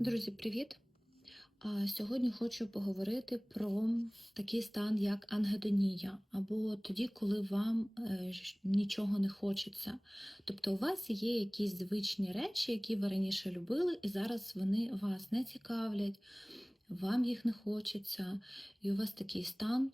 Друзі, привіт! Сьогодні хочу поговорити про такий стан, як ангедонія, або тоді, коли вам е, нічого не хочеться. Тобто у вас є якісь звичні речі, які ви раніше любили, і зараз вони вас не цікавлять, вам їх не хочеться, і у вас такий стан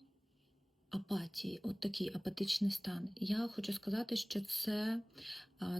апатії, от такий апатичний стан. Я хочу сказати, що це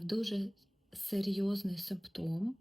дуже серйозний симптом.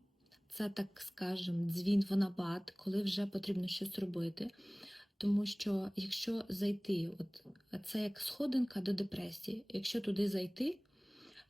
Це, так скажем, дзвін в набат, коли вже потрібно щось робити. Тому що якщо зайти, от це як сходинка до депресії, якщо туди зайти,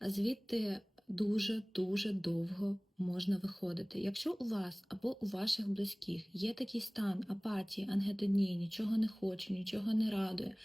звідти дуже-дуже довго можна виходити. Якщо у вас або у ваших близьких є такий стан апатії, ангедонії, нічого не хоче, нічого не радує,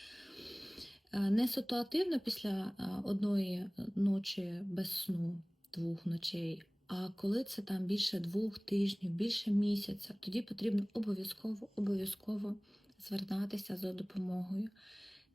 е, не ситуативно після е, одної ночі без сну, двох ночей, а коли це там більше двох тижнів, більше місяця, тоді потрібно обов'язково обов'язково звертатися за допомогою.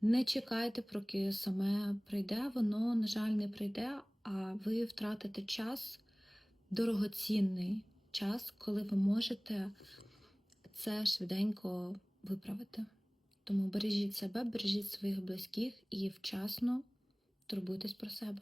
Не чекайте, поки саме прийде, воно, на жаль, не прийде, а ви втратите час, дорогоцінний час, коли ви можете це швиденько виправити. Тому бережіть себе, бережіть своїх близьких і вчасно турбуйтесь про себе.